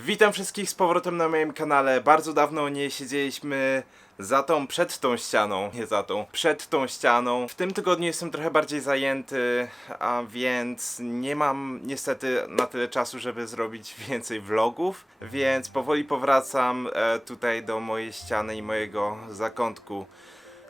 Witam wszystkich z powrotem na moim kanale. Bardzo dawno nie siedzieliśmy za tą, przed tą ścianą, nie za tą, przed tą ścianą. W tym tygodniu jestem trochę bardziej zajęty, a więc nie mam niestety na tyle czasu, żeby zrobić więcej vlogów, więc powoli powracam e, tutaj do mojej ściany i mojego zakątku,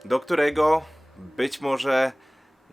do którego być może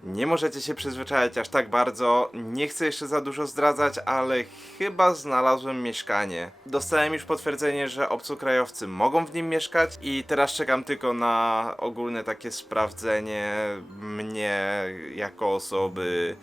nie możecie się przyzwyczajać aż tak bardzo. Nie chcę jeszcze za dużo zdradzać, ale chyba znalazłem mieszkanie. Dostałem już potwierdzenie, że obcokrajowcy mogą w nim mieszkać i teraz czekam tylko na ogólne takie sprawdzenie mnie jako osoby,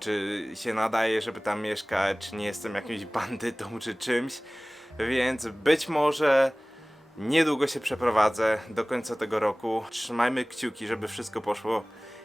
czy się nadaje, żeby tam mieszkać, czy nie jestem jakimś bandytą czy czymś. Więc być może niedługo się przeprowadzę do końca tego roku. Trzymajmy kciuki, żeby wszystko poszło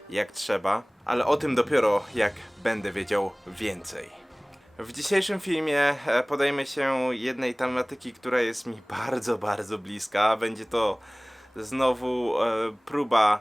jak trzeba, ale o tym dopiero jak będę wiedział więcej. W dzisiejszym filmie e, podejmę się jednej tematyki, która jest mi bardzo, bardzo bliska. Będzie to znowu e, próba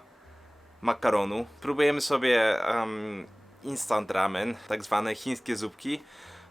makaronu. Próbujemy sobie em, instant ramen, tak zwane chińskie zupki.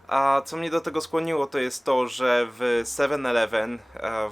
A co mnie do tego skłoniło, to jest to, że w 7-Eleven, e,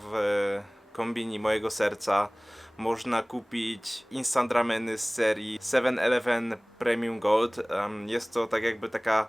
w kombini mojego serca, można kupić instant rameny z serii 7-Eleven Premium Gold. Jest to tak jakby taka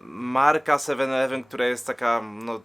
marka 7-Eleven, która jest taka, no,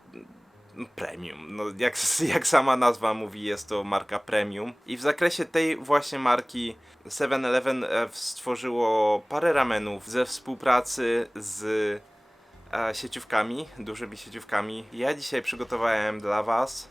premium. No, jak, jak sama nazwa mówi, jest to marka premium. I w zakresie tej właśnie marki 7-Eleven e, stworzyło parę ramenów ze współpracy z e, sieciówkami, dużymi sieciówkami. Ja dzisiaj przygotowałem dla Was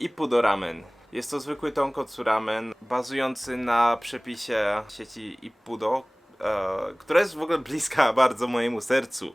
Ippudo Ramen. Jest to zwykły tonkotsu ramen bazujący na przepisie sieci Ippudo, e, która jest w ogóle bliska bardzo mojemu sercu.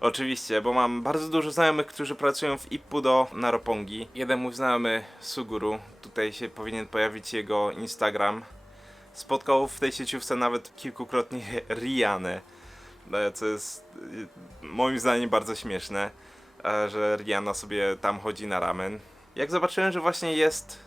Oczywiście, bo mam bardzo dużo znajomych, którzy pracują w Ippudo na Roppongi. Jeden mój znajomy Suguru, tutaj się powinien pojawić jego Instagram. Spotkał w tej sieciówce nawet kilkukrotnie Rianę, e, co jest e, moim zdaniem bardzo śmieszne, e, że Rihanna sobie tam chodzi na ramen. Jak zobaczyłem, że właśnie jest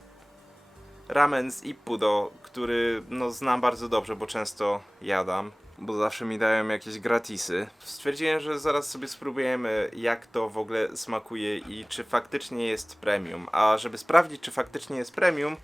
ramen z Ippudo, który no znam bardzo dobrze, bo często jadam, bo zawsze mi dają jakieś gratisy. Stwierdziłem, że zaraz sobie spróbujemy jak to w ogóle smakuje i czy faktycznie jest premium. A żeby sprawdzić, czy faktycznie jest premium,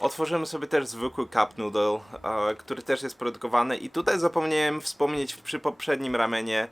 otworzymy sobie też zwykły cup noodle, e, który też jest produkowany i tutaj zapomniałem wspomnieć przy poprzednim ramenie,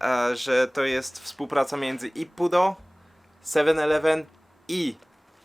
e, że to jest współpraca między Ippudo, 7-Eleven i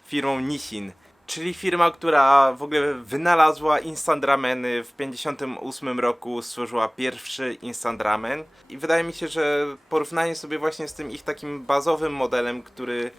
firmą Nissin, czyli firma, która w ogóle wynalazła instant rameny w 58 roku, stworzyła pierwszy instant ramen i wydaje mi się, że porównanie sobie właśnie z tym ich takim bazowym modelem, który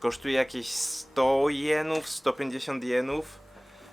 kosztuje jakieś 100 jenów, 150 jenów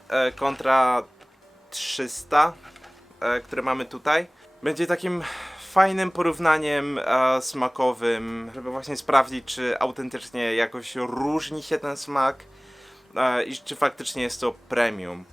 e, kontra 300, e, które mamy tutaj, będzie takim fajnym porównaniem e, smakowym, żeby właśnie sprawdzić, czy autentycznie jakoś różni się ten smak e, i czy faktycznie jest to premium.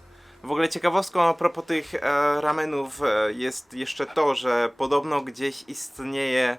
W ogóle ciekawostką a propos tych e, ramenów e, jest jeszcze to, że podobno gdzieś istnieje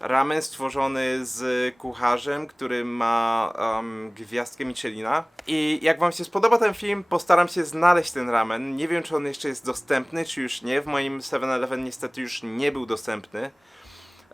ramen stworzony z kucharzem, który ma um, gwiazdkę Michelina. I jak wam się spodoba ten film, postaram się znaleźć ten ramen. Nie wiem, czy on jeszcze jest dostępny, czy już nie. W moim 7-Eleven niestety już nie był dostępny.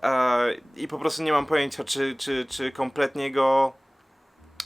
E, I po prostu nie mam pojęcia, czy, czy, czy kompletnie go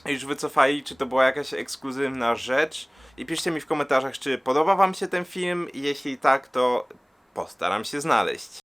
już wycofali, czy to była jakaś ekskluzywna rzecz. I piszcie mi w komentarzach, czy podoba wam się ten film. Jeśli tak, to postaram się znaleźć.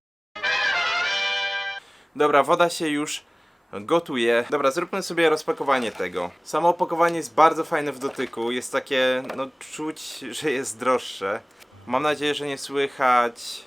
Dobra, woda się już gotuje. Dobra, zróbmy sobie rozpakowanie tego. Samo opakowanie jest bardzo fajne w dotyku. Jest takie, no czuć, że jest droższe. Mam nadzieję, że nie słychać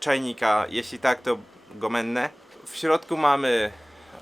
czajnika. Jeśli tak, to gomenne. W środku mamy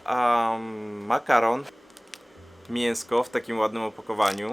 um, makaron, mięsko w takim ładnym opakowaniu,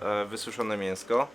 e, wysuszone mięsko,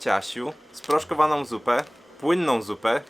ciasiu, sproszkowaną zupę, płynną zupę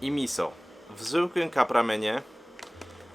i miso. W zwykłym kapramenie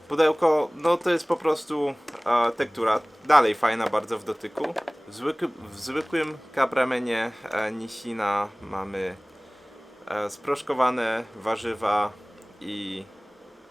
pudełko, no to jest po prostu e, tektura, dalej fajna bardzo w dotyku. W, w zwykłym kapramenie e, Nisina mamy e, sproszkowane warzywa i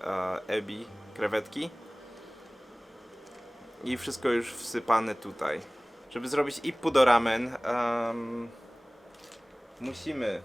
e, ebi, krewetki. I wszystko już wsypane tutaj. Żeby zrobić ippudo ramen, em, musimy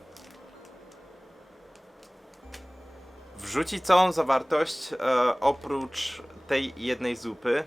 wrzucić całą zawartość e, oprócz tej jednej zupy,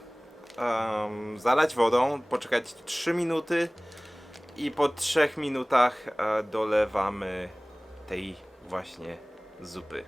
em, zalać wodą, poczekać 3 minuty i po 3 minutach e, dolewamy tej właśnie zupy.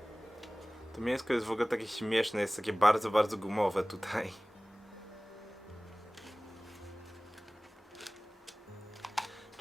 To mięsko jest w ogóle takie śmieszne, jest takie bardzo, bardzo gumowe tutaj.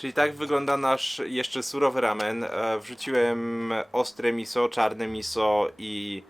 Czyli tak wygląda nasz jeszcze surowy ramen. E, Wrzuciłem ostre miso, czarne miso i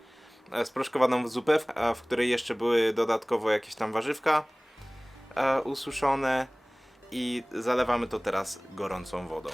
e, sproszkowaną zupę, w- a w której jeszcze były dodatkowo jakieś tam warzywka e, ususzone i zalewamy to teraz gorącą wodą.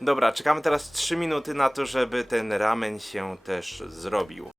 Dobra, czekamy teraz 3 minuty na to, żeby ten ramen się też zrobił.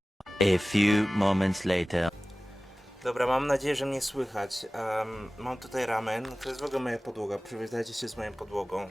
A few moments later. Dobra, mam nadzieję, że mnie słychać. Em, mam tutaj ramen. To jest w ogóle moja podłoga. Przywitajcie się z moją podłogą.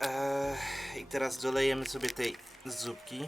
Eee, I teraz dolejemy sobie tej zupki.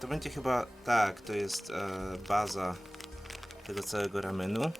To będzie chyba. Tak, to jest e, baza tego całego ramenu.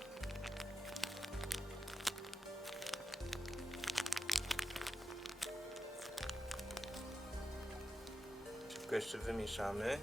Szybko jeszcze wymieszamy.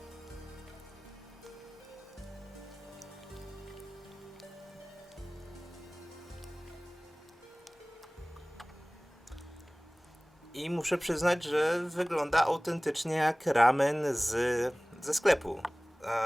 I muszę przyznać, że wygląda autentycznie jak ramen z, ze sklepu.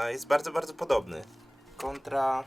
Jest bardzo, bardzo podobny. Kontra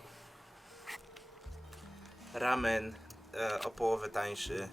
ramen e, o połowę tańszy.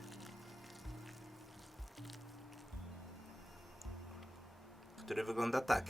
Który wygląda tak.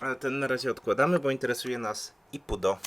Ale ten na razie odkładamy, bo interesuje nas i pudo.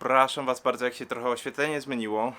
Przepraszam Was bardzo, jak się trochę oświetlenie zmieniło,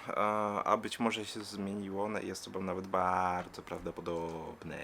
a- być może się zmieniło, no jest to nawet bardzo prawdopodobne.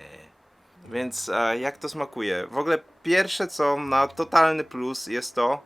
Więc jak to smakuje? W ogóle pierwsze co na totalny plus jest to,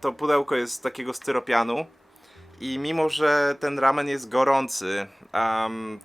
to pudełko jest z takiego styropianu i mimo, że ten ramen jest gorący,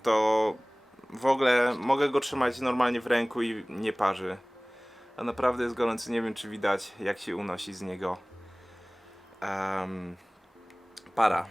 to w ogóle mogę go trzymać normalnie w ręku i nie parzy. A naprawdę jest gorący, nie wiem czy widać jak się unosi z niego em, para.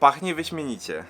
Pachnie wyśmienicie.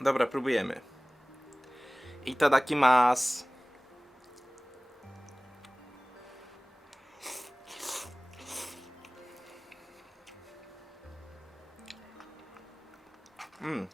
Dobra, próbujemy. Itadakimasu. Mm. Mmm,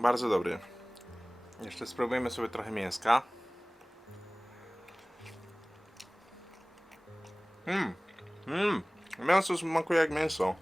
bardzo dobry. Jeszcze spróbujemy sobie trochę mięska. Mmm, mmm, mięso smakuje jak mięso.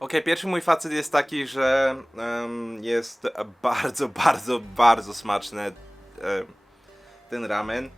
Okej, pierwszy mój facet jest taki, że em, jest bardzo, bardzo, bardzo smaczny em, ten ramen.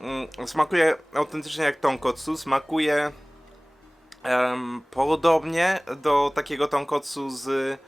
Mm, smakuje autentycznie jak tonkotsu, smakuje em, podobnie do takiego tonkotsu z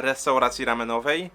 restauracji ramenowej,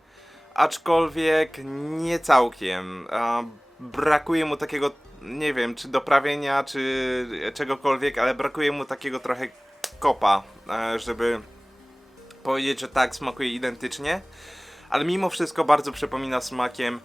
aczkolwiek nie całkiem. E, brakuje mu takiego, nie wiem, czy doprawienia, czy czegokolwiek, ale brakuje mu takiego trochę kopa, e, żeby powiedzieć, że tak, smakuje identycznie. Ale mimo wszystko bardzo przypomina smakiem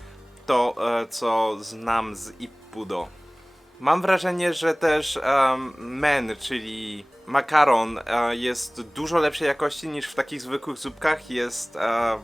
to, e, co znam z Ippudo. Mam wrażenie, że też em, men, czyli makaron, e, jest dużo lepszej jakości niż w takich zwykłych zupkach. Jest e,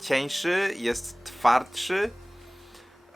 cieńszy, jest twardszy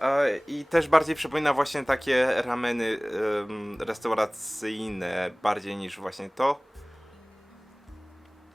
e, i też bardziej przypomina właśnie takie rameny em, restauracyjne, bardziej niż właśnie to,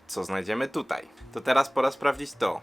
co znajdziemy tutaj. To teraz pora sprawdzić to.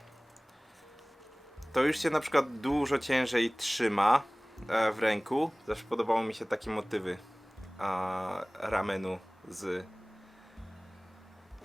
To już się na przykład dużo ciężej trzyma w ręku. Zawsze podobało mi się takie motywy ramenu z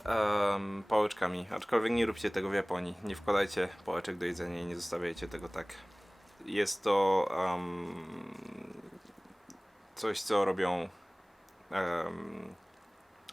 em, pałeczkami. Aczkolwiek nie róbcie tego w Japonii. Nie wkładajcie pałeczek do jedzenia i nie zostawiajcie tego tak. Jest to em, coś, co robią em,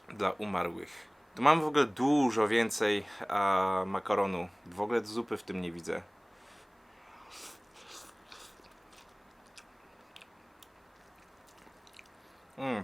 dla umarłych. Tu mam w ogóle dużo więcej a, makaronu. W ogóle zupy w tym nie widzę. Mm.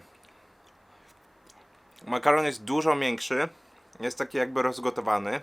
Makaron jest dużo większy. Jest taki jakby rozgotowany.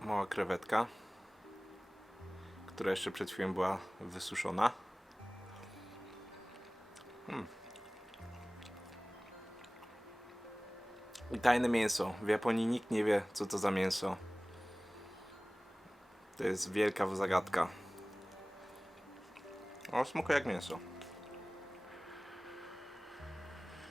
Mała krewetka, która jeszcze przed chwilą była wysuszona. Mm. I tajne mięso. W Japonii nikt nie wie, co to za mięso. To jest wielka zagadka. O, smakuje jak mięso.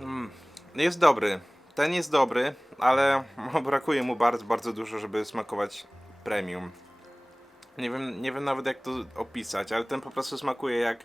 Mm, jest dobry. Ten jest dobry, ale brakuje mu bardzo, bardzo dużo, żeby smakować premium. Nie wiem, nie wiem nawet jak to opisać, ale ten po prostu smakuje jak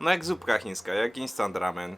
no jak zupka chińska, jak instant ramen.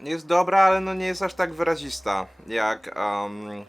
Jest dobra, ale no nie jest aż tak wyrazista jak um,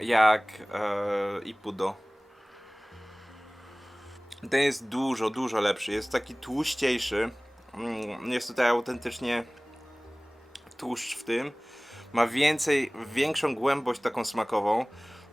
jak e, Ippudo. Ten jest dużo, dużo lepszy. Jest taki tłuściejszy. Mm, Jest tutaj autentycznie tłuszcz w tym. Ma więcej, większą głębość taką smakową.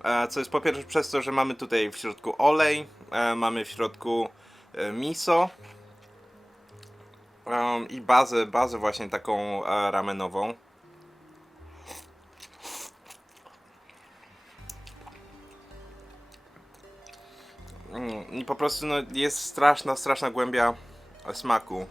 e, Co jest po pierwsze przez to, że mamy tutaj w środku olej, e, mamy w środku e, miso i bazę, bazę właśnie taką ramenową. I po prostu no, jest straszna, straszna głębia smaku.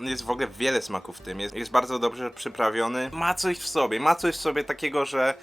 Jest w ogóle wiele smaków w tym. Jest, jest bardzo dobrze przyprawiony. Ma coś w sobie. Ma coś w sobie takiego, że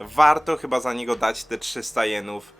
warto chyba za niego dać te 300 jenów.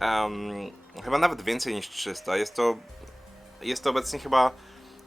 Em, chyba nawet więcej niż 300. Jest to, jest to obecnie chyba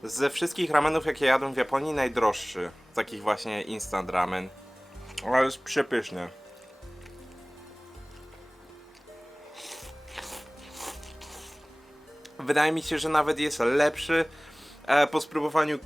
ze wszystkich ramenów, jakie jadłem w Japonii, najdroższy. Takich właśnie instant ramen. Ale jest przepyszny. Wydaje mi się, że nawet jest lepszy e, po spróbowaniu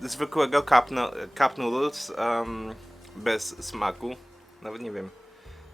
zwykłego cup, no, cup noodles em, bez smaku. Nawet nie wiem.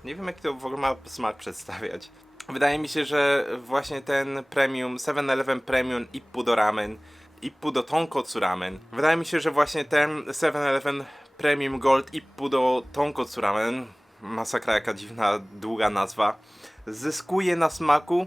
Nie wiem, jak to w ogóle ma smak przedstawiać. Wydaje mi się, że właśnie ten premium, 7-Eleven Premium Ippudo Ramen, Ippudo Tonkotsu Ramen. Wydaje mi się, że właśnie ten 7-Eleven Premium Gold Ippudo Tonkotsu Ramen, masakra jaka dziwna, długa nazwa, zyskuje na smaku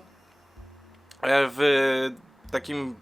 w takim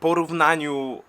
porównaniu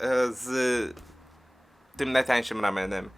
e, z tym najtańszym ramenem.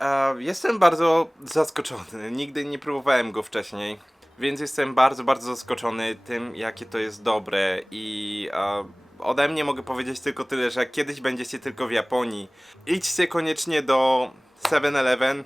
E, Jestem bardzo zaskoczony. Nigdy nie próbowałem go wcześniej, więc jestem bardzo, bardzo zaskoczony tym, jakie to jest dobre. I e, ode mnie mogę powiedzieć tylko tyle, że kiedyś będziecie tylko w Japonii, idźcie koniecznie do 7-Eleven.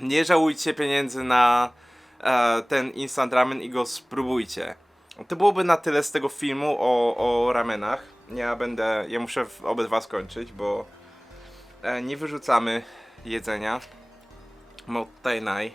Nie żałujcie pieniędzy na e, ten instant ramen i go spróbujcie. To byłoby na tyle z tego filmu o, o ramenach. Ja będę, ja muszę obydwa skończyć, bo e, nie wyrzucamy jedzenia. Mottajnaj.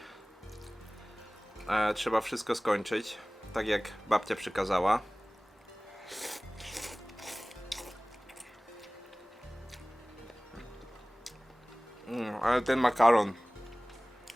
E, trzeba wszystko skończyć, tak jak babcia przykazała. Mm, ale ten makaron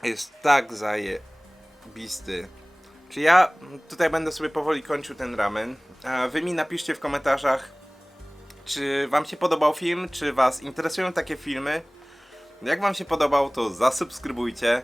jest tak zajebisty. Czy ja tutaj będę sobie powoli kończył ten ramen. Wy mi napiszcie w komentarzach, czy wam się podobał film, czy was interesują takie filmy. Jak wam się podobał, to zasubskrybujcie.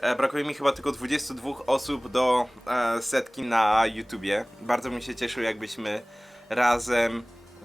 E, brakuje mi chyba tylko 22 osób do e, setki na YouTubie. Bardzo bym się cieszył, jakbyśmy razem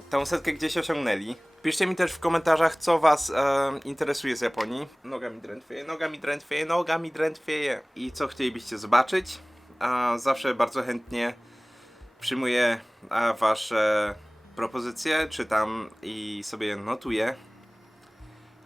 tą setkę gdzieś osiągnęli. Piszcie mi też w komentarzach, co was e, interesuje z Japonii. Noga mi drętwieje, noga mi drętwieje, noga mi drętwieje. I co chcielibyście zobaczyć. A zawsze bardzo chętnie przyjmuję a, wasze propozycje, czytam i sobie notuję.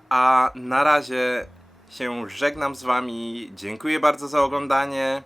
A na razie się żegnam z wami. Dziękuję bardzo za oglądanie.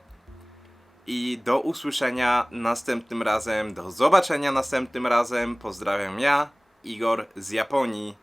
I do usłyszenia następnym razem. Do zobaczenia następnym razem. Pozdrawiam ja, Igor z Japonii.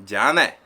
Dziane!